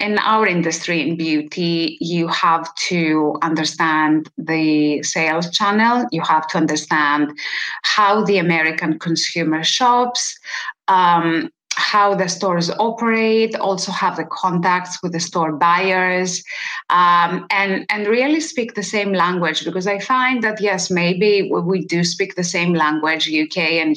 in our industry in beauty, you have to understand the sales channel. You have to understand how the American consumer shops. Um, how the stores operate, also have the contacts with the store buyers, um, and and really speak the same language. Because I find that yes, maybe we do speak the same language, UK and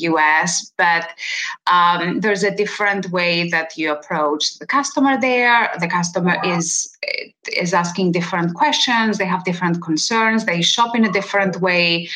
US, but um, there's a different way that you approach the customer there. The customer is is asking different questions. They have different concerns. They shop in a different way.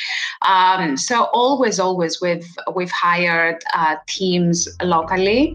Um, so always, always, we've we've hired uh, teams locally.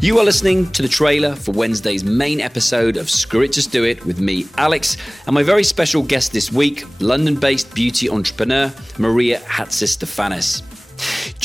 You are listening to the trailer for Wednesday's main episode of Screw It Just Do It with me, Alex, and my very special guest this week, London based beauty entrepreneur Maria Hatzistefanis.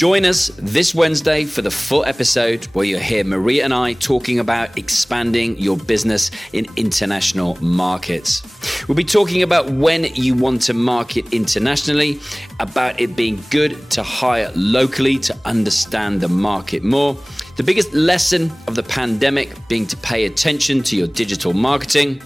Join us this Wednesday for the full episode where you'll hear Maria and I talking about expanding your business in international markets. We'll be talking about when you want to market internationally, about it being good to hire locally to understand the market more. The biggest lesson of the pandemic being to pay attention to your digital marketing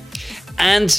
and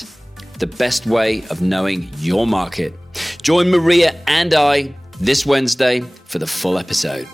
the best way of knowing your market. Join Maria and I this Wednesday for the full episode.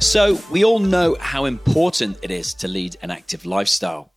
So, we all know how important it is to lead an active lifestyle.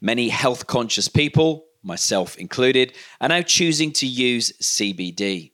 Many health conscious people, myself included, are now choosing to use CBD.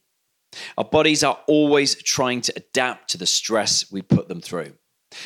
Our bodies are always trying to adapt to the stress we put them through.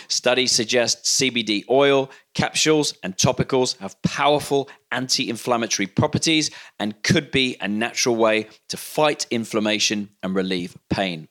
Studies suggest CBD oil, capsules, and topicals have powerful anti inflammatory properties and could be a natural way to fight inflammation and relieve pain.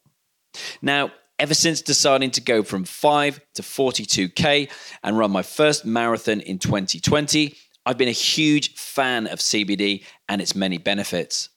Now, ever since deciding to go from 5 to 42K and run my first marathon in 2020, I've been a huge fan of CBD and its many benefits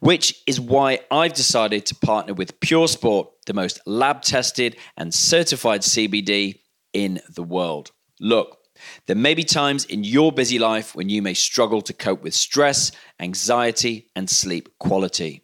which is why I've decided to partner with Pure Sport, the most lab tested and certified CBD in the world. Look, there may be times in your busy life when you may struggle to cope with stress, anxiety, and sleep quality.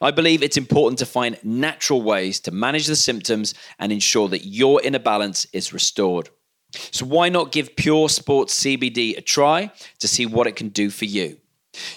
I believe it's important to find natural ways to manage the symptoms and ensure that your inner balance is restored. So, why not give Pure Sports CBD a try to see what it can do for you?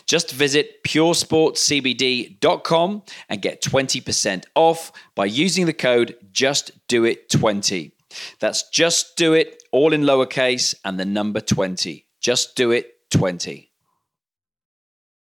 Just visit puresportscbd.com and get 20% off by using the code JustDoIt20. That's just do it all in lowercase and the number 20. Just do it 20.